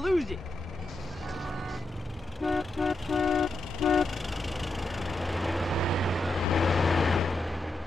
gonna lose it.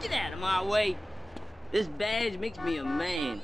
Get out of my way. This badge makes me a man.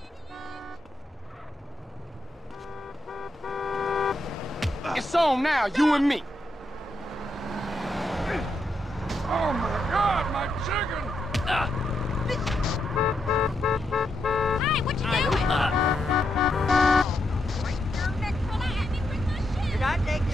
It's on now, you and me. Oh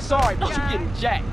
sorry, but you're getting jacked.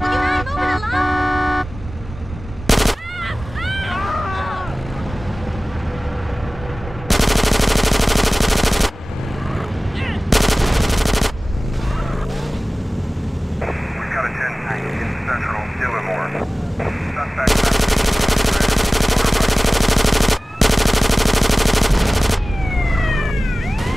You're moving along.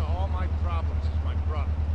all my problems is my brother.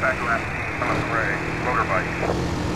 Sacramento, I'm afraid. Motorbike.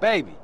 Baby,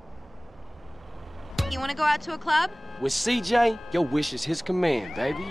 You want to go out to a club? with CJ, your wish is his command, baby.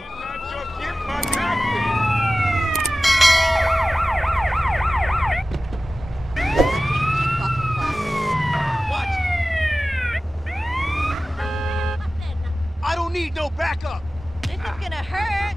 I don't need no backup. This is gonna hurt.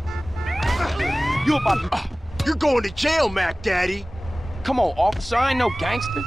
You about to... You're going to jail, Mac Daddy. come on, officer, I ain't no gangster.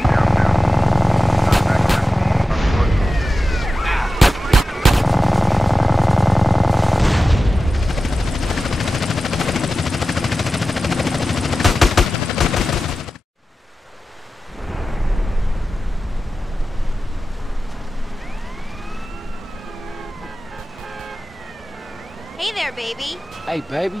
There, baby. Hey, baby.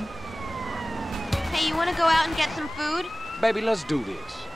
Hey, you want to go out and get some food? Baby, let's do this.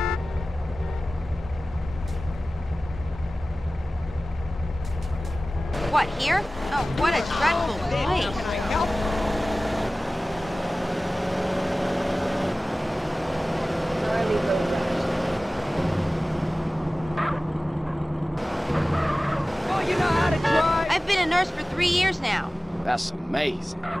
Amazing.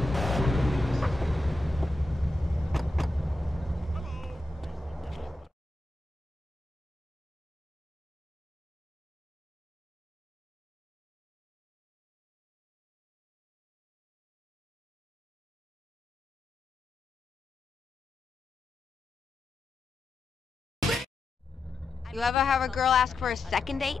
You ever have a girl ask for a second date?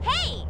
Hey!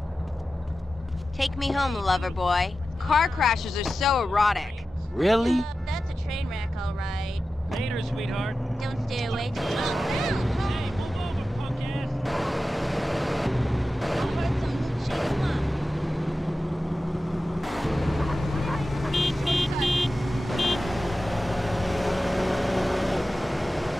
Take me home, lover boy. Car crashes are so erotic. Really? Uh, that's a train wreck, all right. Later, sweetheart. Don't stay away too long. Hey, move over, punk ass. don't hurt some Lucci. Come on.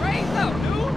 Raise up, dude!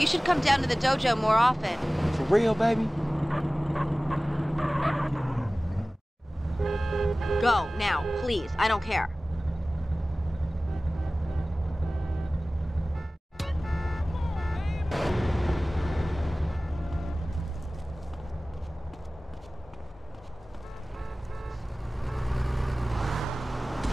You should come down to the dojo more often. For real, baby? Go, now, please. I don't care.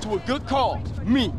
to a good cause, me.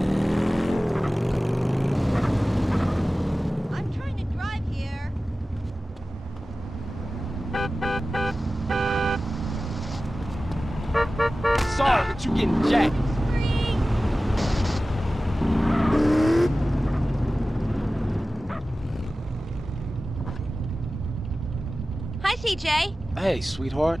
sweetheart.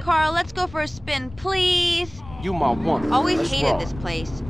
Carl, let's go for a spin, please. You my one. Always let's hated this place.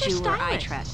Who's you or I trust.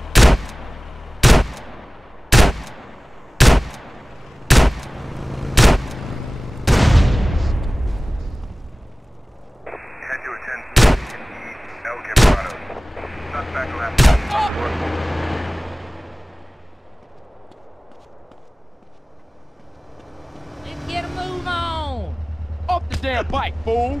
Bike, fool.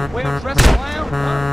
Just a well-dressed clown, huh?